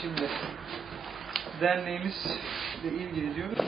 şimdi derneğimizle ilgili diyoruz.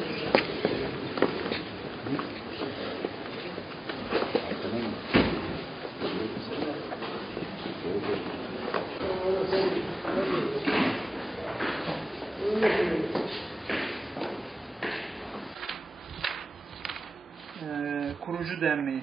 Ee, kurucu derneği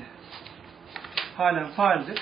halen faaldir.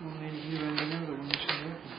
Bununla ilgili ben bilmiyorum da bunun içinde yok mu?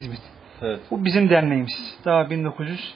Hizmet. Evet. Bu bizim derneğimiz. Daha 1900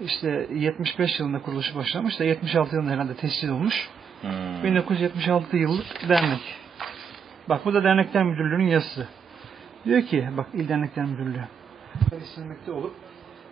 işte 75 yılında kuruluşu başlamış da 76 yılında herhalde tescil olmuş. Hmm. 1976 yıllık dernek. Bak bu da dernekler müdürlüğünün yazısı. Diyor ki bak il dernekler müdürlüğü. İstenmekte olup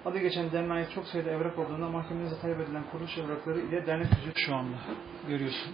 adı geçen derneğe çok sayıda evrak olduğunda mahkemenize talep edilen kuruluş evrakları ile dernek düzülüyor şu anda. Görüyorsun.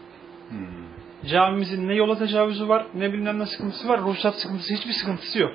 Hmm. Camimizin ne yola tecavüzü var, ne bilmem ne sıkıntısı var, ruhsat sıkıntısı, hiçbir sıkıntısı yok.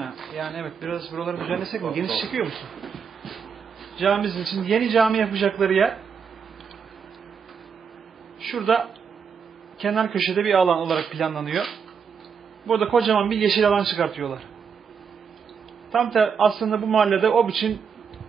Ha, yani evet biraz buraları düzenlesek mi? Geniş çıkıyor musun? Camimizin için yeni cami yapacakları yer şurada kenar köşede bir alan olarak planlanıyor. Burada kocaman bir yeşil alan çıkartıyorlar. Tam ter, aslında bu mahallede o için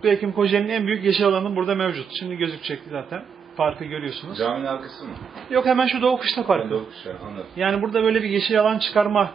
belki Kocaeli'nin en büyük yeşil alanı burada mevcut. Şimdi gözükecek zaten. Parkı görüyorsunuz. Caminin arkası mı? Yok hemen şu Doğu Kışla Parkı. de okuşa anladım. Yani burada böyle bir yeşil alan çıkarma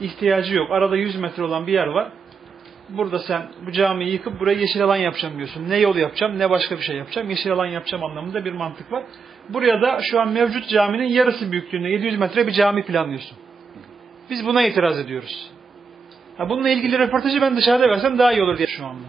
ihtiyacı yok. Arada 100 metre olan bir yer var. Burada sen bu camiyi yıkıp buraya yeşil alan yapacağım diyorsun. Ne yol yapacağım ne başka bir şey yapacağım. Yeşil alan yapacağım anlamında bir mantık var. Buraya da şu an mevcut caminin yarısı büyüklüğünde 700 metre bir cami planlıyorsun. Biz buna itiraz ediyoruz. Ha, bununla ilgili röportajı ben dışarıda versem daha iyi olur diye şu anda.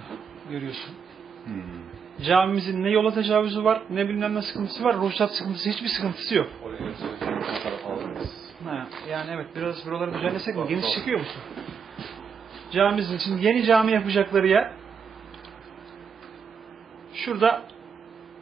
Görüyorsun. Hmm. Camimizin ne yola tecavüzü var ne bilmem ne sıkıntısı var. Ruhsat sıkıntısı hiçbir sıkıntısı yok. Ha, yani evet biraz buraları düzenlesek mi? Geniş çıkıyor musun? Camimizin için yeni cami yapacakları yer şurada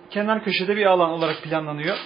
kenar köşede bir alan olarak planlanıyor.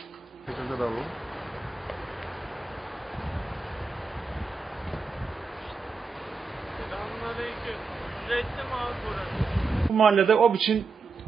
Mi abi burası? Bu mahallede o için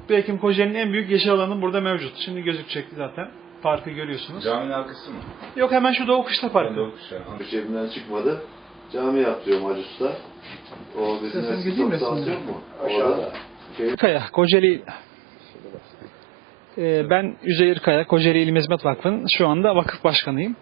belki Kocaeli'nin en büyük yeşil alanı burada mevcut. Şimdi gözükecek zaten. Parkı görüyorsunuz. Caminin arkası mı? Yok hemen şu Doğu Kışla Parkı. okuşa anladım. Cebimden çıkmadı. Cami yaptırıyorum Hacı Usta. O bizim Sen eski gideyim mi top sahası şimdi? yok mu? Orada. Şey, Kaya, Kocaeli Ee, ben Üzeyir Kaya, Kocaeli İlim Hizmet Vakfı'nın şu anda vakıf başkanıyım.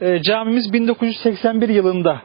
Ee, camimiz 1981 yılında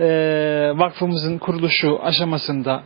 e, vakfımızın kuruluşu aşamasında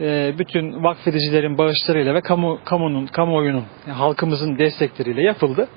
e, bütün vakfedicilerin bağışlarıyla ve kamu kamunun, kamuoyunun, halkımızın destekleriyle yapıldı.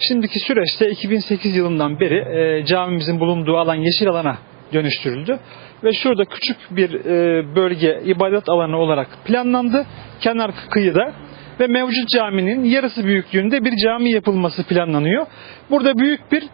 Şimdiki süreçte 2008 yılından beri e, camimizin bulunduğu alan yeşil alana dönüştürüldü. Ve şurada küçük bir e, bölge ibadet alanı olarak planlandı. Kenar kıyıda ve mevcut caminin yarısı büyüklüğünde bir cami yapılması planlanıyor. Burada büyük bir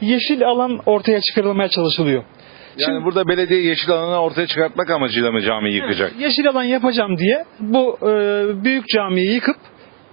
yeşil alan ortaya çıkarılmaya çalışılıyor. Yani burada belediye yeşil alanı ortaya çıkartmak amacıyla mı camiyi yıkacak? Evet, yeşil alan yapacağım diye bu e, büyük camiyi yıkıp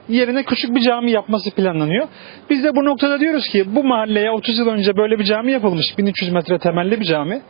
yerine küçük bir cami yapması planlanıyor. Biz de bu noktada diyoruz ki bu mahalleye 30 yıl önce böyle bir cami yapılmış. 1300 metre temelli bir cami.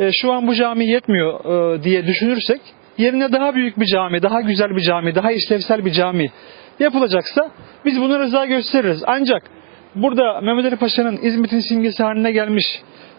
E, şu an bu cami yetmiyor e, diye düşünürsek yerine daha büyük bir cami, daha güzel bir cami, daha işlevsel bir cami yapılacaksa biz buna rıza gösteririz. Ancak burada Mehmet Ali Paşa'nın İzmit'in simgesi haline gelmiş,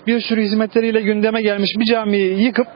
bir sürü hizmetleriyle gündeme gelmiş bir camiyi yıkıp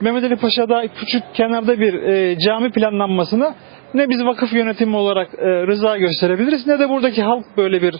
Mehmet Ali Paşa'da küçük kenarda bir e, cami planlanmasına ne biz vakıf yönetimi olarak e, rıza gösterebiliriz ne de buradaki halk böyle bir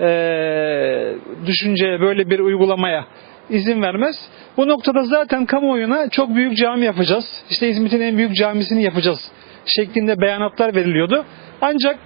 e, düşünceye, böyle bir uygulamaya izin vermez. Bu noktada zaten kamuoyuna çok büyük cami yapacağız. İşte İzmit'in en büyük camisini yapacağız şeklinde beyanatlar veriliyordu. Ancak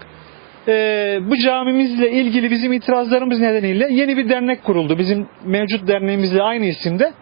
e, bu camimizle ilgili bizim itirazlarımız nedeniyle yeni bir dernek kuruldu. Bizim mevcut derneğimizle aynı isimde.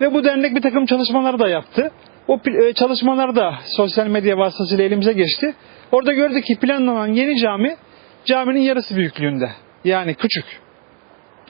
Ve bu dernek bir takım çalışmalar da yaptı. O e, çalışmalar da sosyal medya vasıtasıyla elimize geçti. Orada gördük ki planlanan yeni cami caminin yarısı büyüklüğünde. Yani küçük.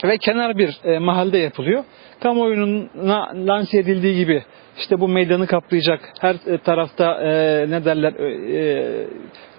Ve kenar bir e, mahallede yapılıyor. Kamuoyuna lanse edildiği gibi işte bu meydanı kaplayacak her e, tarafta e, ne derler e, e,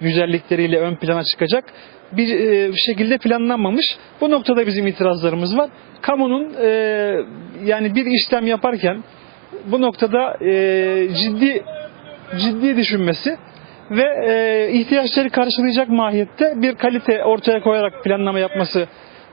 güzellikleriyle ön plana çıkacak bir e, şekilde planlanmamış. Bu noktada bizim itirazlarımız var. Kamunun e, yani bir işlem yaparken bu noktada e, ciddi ciddi düşünmesi ve e, ihtiyaçları karşılayacak mahiyette bir kalite ortaya koyarak planlama yapması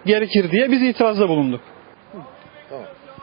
gerekir diye biz itirazda bulunduk.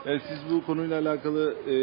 E, siz bu konuyla alakalı e,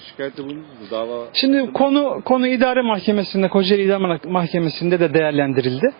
şikayette bulundunuz mu? Dava Şimdi konu konu idare mahkemesinde Kocaeli İdare Mahkemesi'nde de değerlendirildi.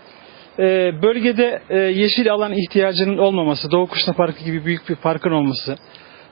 Ee, bölgede e, yeşil alan ihtiyacının olmaması, Doğu Kuşla Parkı gibi büyük bir parkın olması,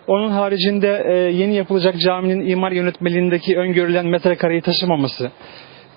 onun haricinde e, yeni yapılacak caminin imar yönetmeliğindeki öngörülen metrekareyi taşımaması,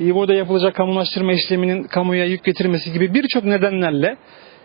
e, burada yapılacak kamulaştırma işleminin kamuya yük getirmesi gibi birçok nedenlerle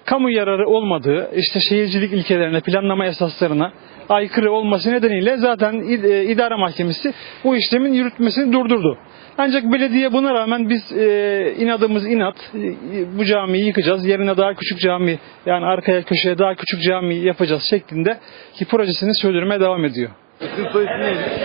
kamu yararı olmadığı, işte şehircilik ilkelerine, planlama esaslarına aykırı olması nedeniyle zaten e, idare mahkemesi bu işlemin yürütmesini durdurdu. Ancak belediye buna rağmen biz e, inadımız inat e, bu camiyi yıkacağız. Yerine daha küçük cami yani arkaya köşeye daha küçük cami yapacağız şeklinde ki projesini sürdürmeye devam ediyor.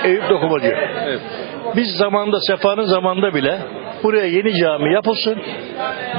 Eyüp Dokumacı. Evet. Biz zamanında Sefa'nın zamanında bile buraya yeni cami yapılsın,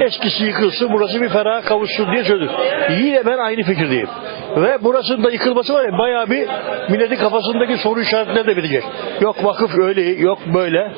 eskisi yıkılsın, burası bir feraha kavuşsun diye söyledik. Yine ben aynı fikirdeyim. Ve burasının da yıkılması var ya bayağı bir milletin kafasındaki soru işaretleri de bitecek. Yok vakıf öyle, yok böyle.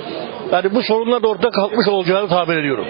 Yani bu sorunlar da ortada kalkmış olacağını tahmin ediyorum.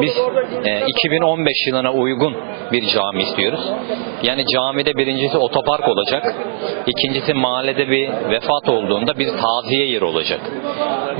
Biz e, 2015 yılına uygun bir cami istiyoruz. Yani camide birincisi otopark olacak. İkincisi mahallede bir vefat olduğunda bir taziye yeri olacak.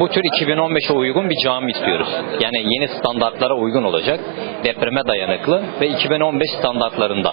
Bu tür 2015'e uygun bir cami istiyoruz. Yani yeni standartlara uygun olacak. Depreme dayanıklı ve 2015 standartlarında.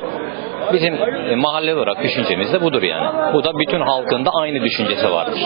Bizim e, mahalle olarak düşüncemiz de budur yani. Bu da bütün halkın da aynı düşüncesi vardır.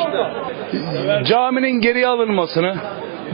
caminin geriye alınmasını,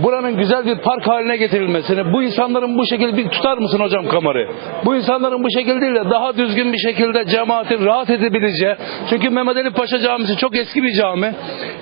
buranın güzel bir park haline getirilmesini, bu insanların bu şekilde bir tutar mısın hocam kamerayı? Bu insanların bu şekilde değil de daha düzgün bir şekilde cemaatin rahat edebileceği. Çünkü Mehmet Ali Paşa Camisi çok eski bir cami.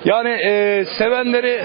Yani e, sevenleri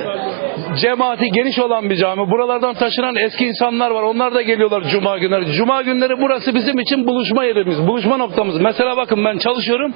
cemaati geniş olan bir cami. Buralardan taşınan eski insanlar var. Onlar da geliyorlar cuma günleri. Cuma günleri burası bizim için buluşma yerimiz, buluşma noktamız. Mesela bakın ben çalışıyorum.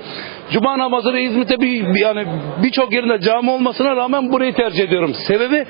Cuma namazını İzmit'te bir yani birçok yerinde cami olmasına rağmen burayı tercih ediyorum. Sebebi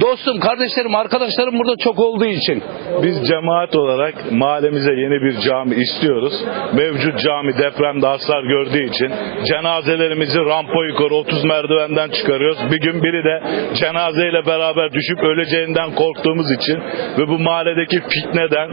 dostum, kardeşlerim, arkadaşlarım burada çok olduğu için. Biz cemaat olarak mahallemize yeni bir cami istiyoruz. Mevcut cami depremde hasar gördüğü için cenazelerimizi rampa yukarı 30 merdivenden çıkarıyoruz. Bir gün biri de cenazeyle beraber düşüp öleceğinden korktuğumuz için ve bu mahalledeki fitneden,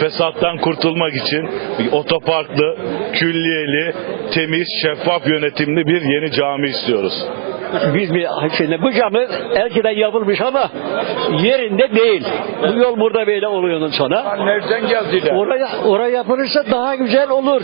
fesattan kurtulmak için otoparklı, külliyeli, temiz, şeffaf yönetimli bir yeni cami istiyoruz. Biz bir şimdi bu cami eskiden yapılmış ama yerinde değil. Bu yol burada böyle oluyor ondan sonra. Nereden geldiler? Oraya, oraya yapılırsa daha güzel olur.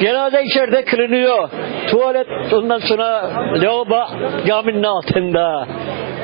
Cenaze içeride kırılıyor. Tuvalet ondan sonra lavabo caminin altında.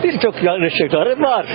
Birçok yanlışlıkları var.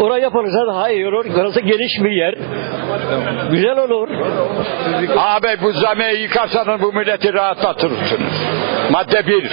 Oraya yapılırsa daha iyi olur. Orası geniş bir yer. Güzel olur. Abi bu zameyi yıkarsanız bu milleti rahatlatırsınız. Madde bir.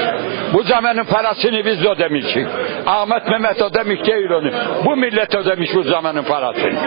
Bu zamenin parasını biz ödemişiz. Ahmet Mehmet ödemiş değil onu. Bu millet ödemiş bu zamanın parasını.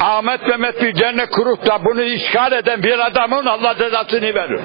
Ahmet Mehmet bir cennet kurup da bunu işgal eden bir adamın Allah cezasını verir.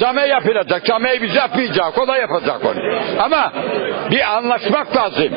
Came yapılacak. Cameyi biz yapmayacak. O da yapacak onu. Ama bir anlaşmak lazım.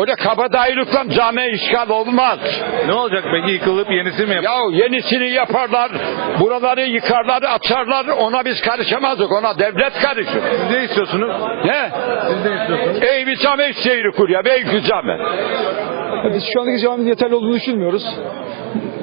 Öyle kabadayılıkla cami işgal olmaz. Ne olacak peki yıkılıp yenisi mi yap? Ya yenisini yaparlar, buraları yıkarlar, açarlar, ona biz karışamazdık, ona devlet karışır. Siz ne istiyorsunuz? Ne? Siz ne istiyorsunuz? Ey bir cami şehri kur ya, Beylikdüzü cami. Biz şu andaki caminin yeterli olduğunu düşünmüyoruz.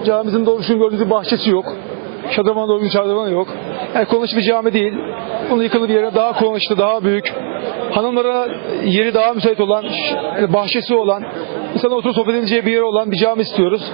Camimizin doğru düzgün gördüğünüz bahçesi yok. Şadraman doğru bir şadraman yok. Yani kullanışlı bir cami değil. Bunu yıkılı bir yere daha kullanışlı, daha büyük. Hanımlara yeri daha müsait olan, bahçesi olan, insanın oturup sohbet edeceği bir yer olan bir cami istiyoruz.